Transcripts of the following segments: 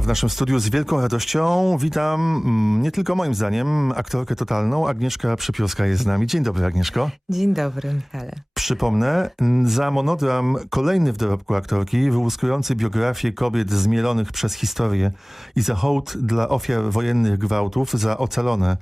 W naszym studiu z wielką radością witam, mm, nie tylko moim zdaniem, aktorkę totalną. Agnieszka Przypiórska jest z nami. Dzień dobry Agnieszko. Dzień dobry Michale. Przypomnę, za monodram kolejny w dorobku aktorki, wyłuskujący biografię kobiet zmielonych przez historię i za hołd dla ofiar wojennych gwałtów za ocalone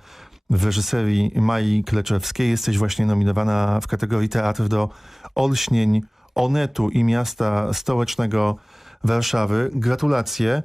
w reżyserii Mai Kleczewskiej. Jesteś właśnie nominowana w kategorii teatr do olśnień Onetu i miasta stołecznego Warszawy. Gratulacje.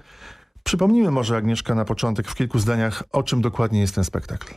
Przypomnijmy może, Agnieszka, na początek w kilku zdaniach, o czym dokładnie jest ten spektakl.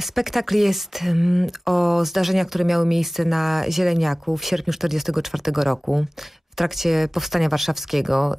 Spektakl jest o zdarzeniach, które miały miejsce na Zieleniaku w sierpniu 1944 roku w trakcie Powstania Warszawskiego.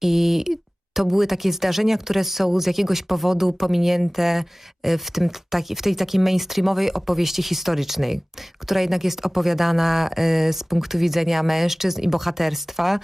I to były takie zdarzenia, które są z jakiegoś powodu pominięte e, w, tym, taki, w tej takiej mainstreamowej opowieści historycznej, która jednak jest opowiadana e, z punktu widzenia mężczyzn i bohaterstwa,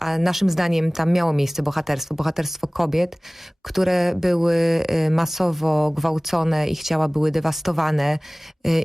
a naszym zdaniem tam miało miejsce bohaterstwo, bohaterstwo kobiet, które były e, masowo gwałcone, ich ciała były dewastowane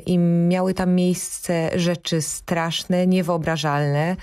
i miały tam miejsce rzeczy straszne, niewyobrażalne,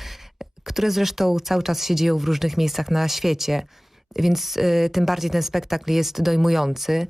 które zresztą cały czas się dzieją w różnych miejscach na świecie. Więc y, tym bardziej ten spektakl jest dojmujący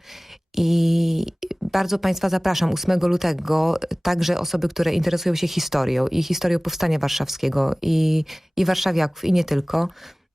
i bardzo Państwa zapraszam 8 lutego, także osoby, które interesują się historią i historią Powstania Warszawskiego i, i warszawiaków i nie tylko,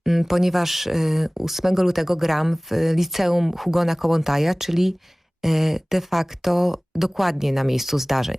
y, ponieważ y, 8 lutego gram w liceum Hugona Kołątaja, czyli y, de facto dokładnie na miejscu zdarzeń.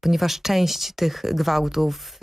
Ponieważ część tych gwałtów,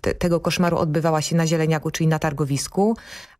te, tego koszmaru odbywała się na Zieleniaku, czyli na targowisku,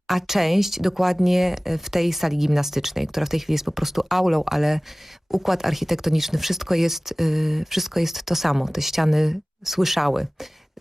a część dokładnie w tej sali gimnastycznej, która w tej chwili jest po prostu aulą, ale układ architektoniczny, wszystko jest, y, wszystko jest to samo. Te ściany słyszały,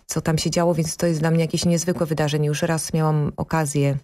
co tam się działo, więc to jest dla mnie jakieś niezwykłe wydarzenie. Już raz miałam okazję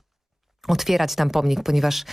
otwierać tam pomnik, ponieważ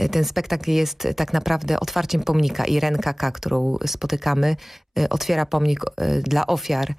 y, ten spektakl jest tak naprawdę otwarciem pomnika i K, którą spotykamy, otwiera pomnik dla ofiar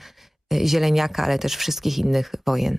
Zieleniaka, ale też wszystkich innych wojen.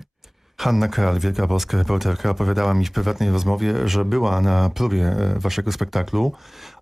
Hanna Kral, wielka polska reporterka, opowiadała mi w prywatnej rozmowie, że była na próbie e, waszego spektaklu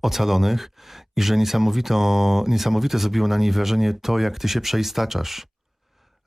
Ocalonych i że niesamowito, niesamowite zrobiło na niej wrażenie to, jak ty się przeistaczasz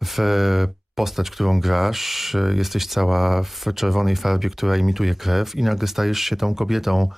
w postać, którą grasz. E, jesteś cała w czerwonej farbie, która imituje krew i nagle stajesz się tą kobietą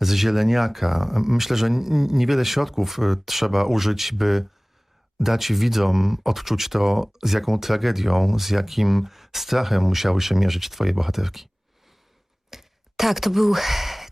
z zieleniaka. Myślę, że niewiele środków e, trzeba użyć, by dać widzom odczuć to, z jaką tragedią, z jakim strachem musiały się mierzyć twoje bohaterki. Tak, to był,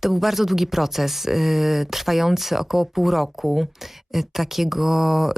to był bardzo długi proces, yy, trwający około pół roku, yy, takiego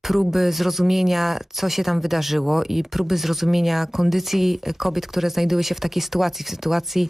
próby zrozumienia, co się tam wydarzyło i próby zrozumienia kondycji kobiet, które znajdują się w takiej sytuacji, w sytuacji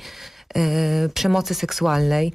yy, przemocy seksualnej.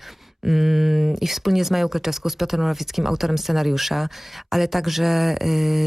Mm, i wspólnie z Mają Kleczewską, z Piotrem Morawieckim, autorem scenariusza, ale także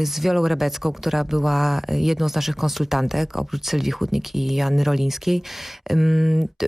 y, z Wiolą Rebecką, która była jedną z naszych konsultantek, oprócz Sylwii Chudnik i Janny Rolińskiej.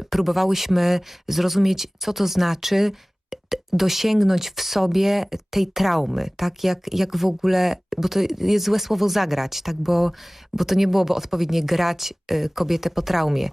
Próbowałyśmy zrozumieć, co to znaczy dosięgnąć w sobie tej traumy, tak jak, jak w ogóle, bo to jest złe słowo zagrać, tak, bo, bo to nie byłoby odpowiednie grać y, kobietę po traumie.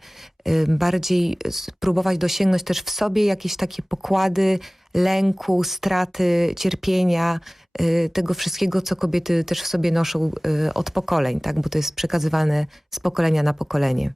Y, bardziej spróbować dosięgnąć też w sobie jakieś takie pokłady lęku, straty, cierpienia, y, tego wszystkiego, co kobiety też w sobie noszą y, od pokoleń, tak, bo to jest przekazywane z pokolenia na pokolenie.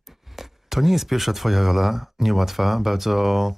To nie jest pierwsza twoja rola, niełatwa, bardzo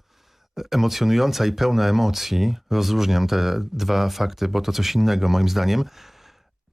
emocjonująca i pełna emocji. Rozróżniam te dwa fakty, bo to coś innego moim zdaniem.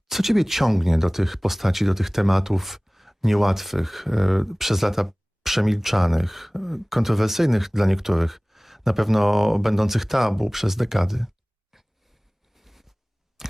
Co ciebie ciągnie do tych postaci, do tych tematów niełatwych, e, przez lata przemilczanych, kontrowersyjnych dla niektórych, na pewno będących tabu przez dekady?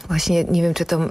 Właśnie nie wiem, czy to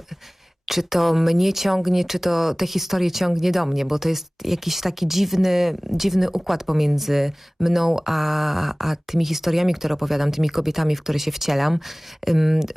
czy to mnie ciągnie, czy to te historie ciągnie do mnie, bo to jest jakiś taki dziwny, dziwny układ pomiędzy mną a, a tymi historiami, które opowiadam, tymi kobietami, w które się wcielam,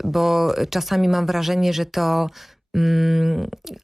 bo czasami mam wrażenie, że to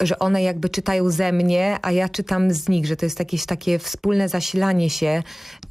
że one jakby czytają ze mnie, a ja czytam z nich, że to jest jakieś takie wspólne zasilanie się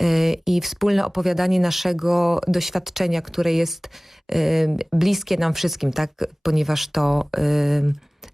y, i wspólne opowiadanie naszego doświadczenia, które jest y, bliskie nam wszystkim, tak? Ponieważ to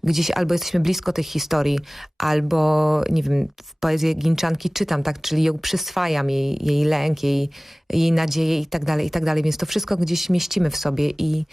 gdzieś albo jesteśmy blisko tych historii, albo, nie wiem, w poezji Ginczanki czytam, tak, czyli ją przyswajam, jej, jej lęk, jej, jej nadzieję i tak dalej, i tak dalej, więc to wszystko gdzieś mieścimy w sobie i,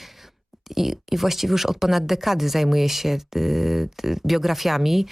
i, i właściwie już od ponad dekady zajmuję się y, y, biografiami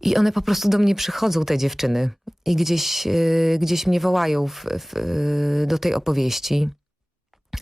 I one po prostu do mnie przychodzą, te dziewczyny. I gdzieś, y, gdzieś mnie wołają w, w, y, do tej opowieści.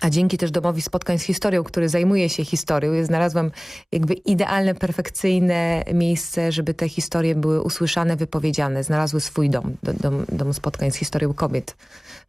A dzięki też domowi spotkań z historią, który zajmuje się historią, znalazłam jakby idealne, perfekcyjne miejsce, żeby te historie były usłyszane, wypowiedziane, znalazły swój dom, dom, dom spotkań z historią kobiet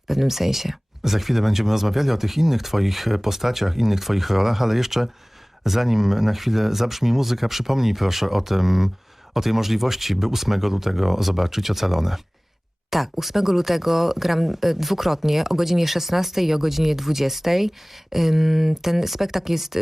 w pewnym sensie. Za chwilę będziemy rozmawiali o tych innych twoich postaciach, innych twoich rolach, ale jeszcze zanim na chwilę zabrzmi muzyka, przypomnij proszę o tym, o tej możliwości, by 8 lutego zobaczyć Ocalone. Tak, 8 lutego gram e, dwukrotnie, o godzinie 16 i o godzinie 20. Ten spektakl jest,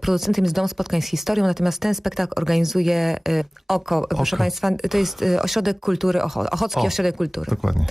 producentem jest Dom Spotkań z Historią, natomiast ten spektakl organizuje e, OKO, Oko. proszę Państwa, to jest e, Ośrodek Kultury, Ocho, Ochocki o, Ośrodek Kultury. Dokładnie.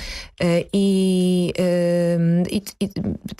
I, i, I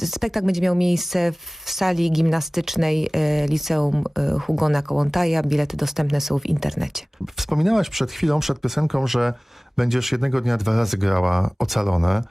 spektakl będzie miał miejsce w sali gimnastycznej Liceum Hugona Kołątaja. Bilety dostępne są w internecie. Wspominałaś przed chwilą, przed piosenką, że będziesz jednego dnia dwa razy grała Ocalone.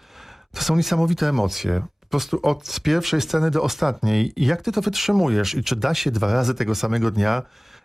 To są niesamowite emocje. Po prostu od pierwszej sceny do ostatniej. Jak ty to wytrzymujesz? I czy da się dwa razy tego samego dnia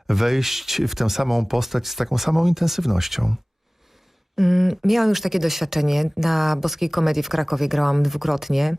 wejść w tę samą postać z taką samą intensywnością? Mm, miałam już takie doświadczenie. Na Boskiej Komedii w Krakowie grałam dwukrotnie.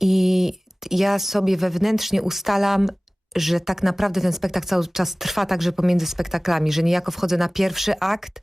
I ja sobie wewnętrznie ustalam, że tak naprawdę ten spektakl cały czas trwa także pomiędzy spektaklami, że niejako wchodzę na pierwszy akt,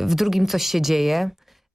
w drugim coś się dzieje,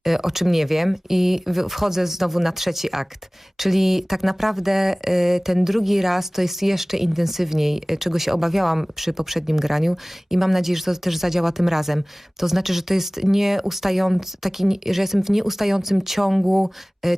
y, o czym nie wiem i wchodzę znowu na trzeci akt. Czyli tak naprawdę y, ten drugi raz to jest jeszcze intensywniej, y, czego się obawiałam przy poprzednim graniu i mam nadzieję, że to też zadziała tym razem. To znaczy, że to jest nieustający, taki, że jestem w nieustającym ciągu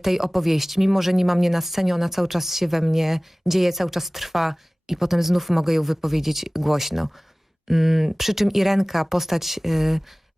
tej opowieści. Mimo, że nie mam mnie na scenie, ona cały czas się we mnie dzieje, cały czas trwa i potem znów mogę ją wypowiedzieć głośno. Mm, przy czym Irenka, postać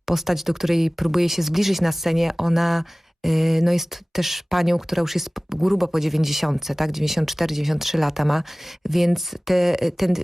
postać, do której próbuję się zbliżyć na scenie, ona y, no jest też panią, która już jest grubo po 90, tak? 94-93 lata ma, więc te, ten,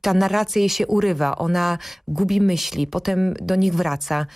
ta narracja jej się urywa, ona gubi myśli, potem do nich wraca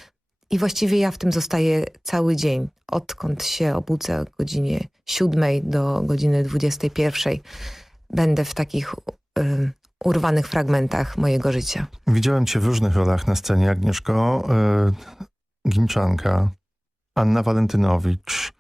i właściwie ja w tym zostaję cały dzień, odkąd się obudzę o godzinie 7 do godziny 21. Będę w takich y, urwanych fragmentach mojego życia. Widziałem cię w różnych rolach na scenie, Agnieszko. Yy, Ginczanka, Anna Walentynowicz,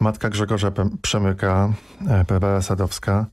matka Grzegorza Przemyka, e, Barbara Sadowska.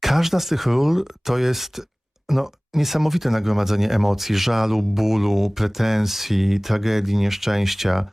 Każda z tych ról to jest no, niesamowite nagromadzenie emocji, żalu, bólu, pretensji, tragedii, nieszczęścia.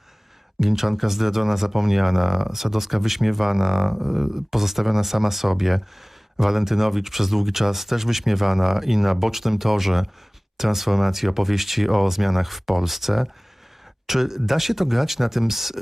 Ginczanka zdradzona, zapomniana, Sadowska wyśmiewana, e, pozostawiona sama sobie. Walentynowicz przez długi czas też wyśmiewana i na bocznym torze transformacji opowieści o zmianach w Polsce. Czy da się to grać na tym z,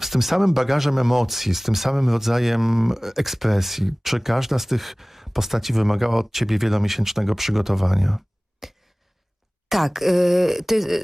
z tym samym bagażem emocji, z tym samym rodzajem ekspresji? Czy każda z tych postaci wymagała od ciebie wielomiesięcznego przygotowania? Tak,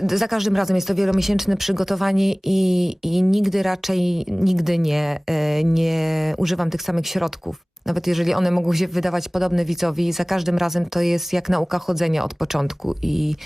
y, za każdym razem jest to wielomiesięczne przygotowanie i, i nigdy raczej, nigdy nie, y, nie używam tych samych środków. Nawet jeżeli one mogą się wydawać podobne widzowi, za każdym razem to jest jak nauka chodzenia od początku i,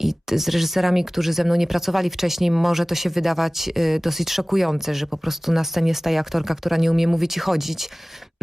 i z reżyserami, którzy ze mną nie pracowali wcześniej, może to się wydawać y, dosyć szokujące, że po prostu na scenie staje aktorka, która nie umie mówić i chodzić,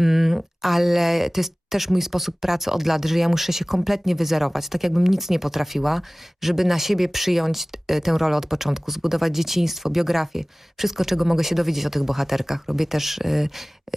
mm, ale to jest też mój sposób pracy od lat, że ja muszę się kompletnie wyzerować, tak jakbym nic nie potrafiła, żeby na siebie przyjąć y, tę rolę od początku, zbudować dzieciństwo, biografię, wszystko, czego mogę się dowiedzieć o tych bohaterkach. Robię też y,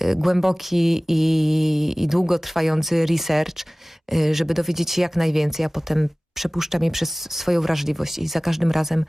y, głęboki i, i długotrwający research, y, żeby dowiedzieć się jak najwięcej, a potem przepuszczam je przez swoją wrażliwość i za każdym razem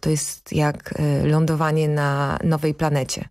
to jest jak lądowanie na nowej planecie.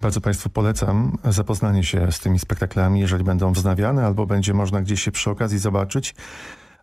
Bardzo Państwu polecam zapoznanie się z tymi spektaklami, jeżeli będą wznawiane albo będzie można gdzieś się przy okazji zobaczyć.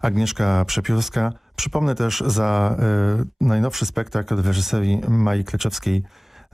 Agnieszka Przepiórska. Przypomnę też za y, najnowszy spektakl w reżyserii Mai Kleczewskiej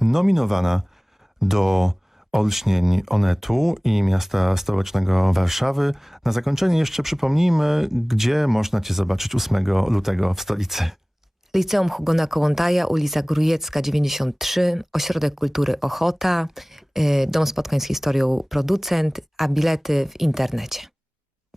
nominowana do olśnień Onetu i miasta stołecznego Warszawy. Na zakończenie jeszcze przypomnijmy, gdzie można Cię zobaczyć 8 lutego w stolicy. Liceum Hugona Kołątaja, ulica Grujecka 93, Ośrodek Kultury Ochota, y, Dom Spotkań z Historią Producent, a bilety w internecie.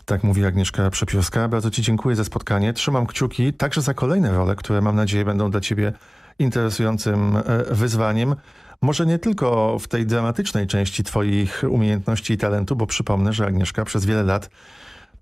Tak mówi Agnieszka Przepiórska. Bardzo Ci dziękuję za spotkanie. Trzymam kciuki także za kolejne role, które mam nadzieję będą dla Ciebie interesującym e, wyzwaniem. Może nie tylko w tej dramatycznej części Twoich umiejętności i talentu, bo przypomnę, że Agnieszka przez wiele lat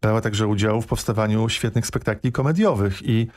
brała także udział w powstawaniu świetnych spektakli komediowych i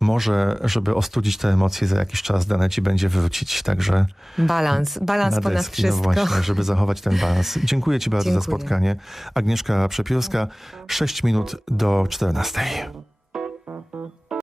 może, żeby ostudzić te emocje, za jakiś czas dane ci będzie wrócić. Także Balans, balans na ponad deski, no wszystko. właśnie, żeby zachować ten balans. Dziękuję ci bardzo za Dziękuję. spotkanie. Agnieszka Przepiórska, 6 minut do 14.